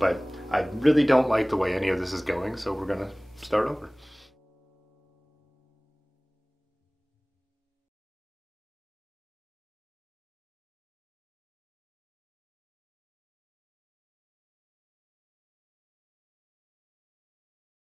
but I really don't like the way any of this is going, so we're gonna start over.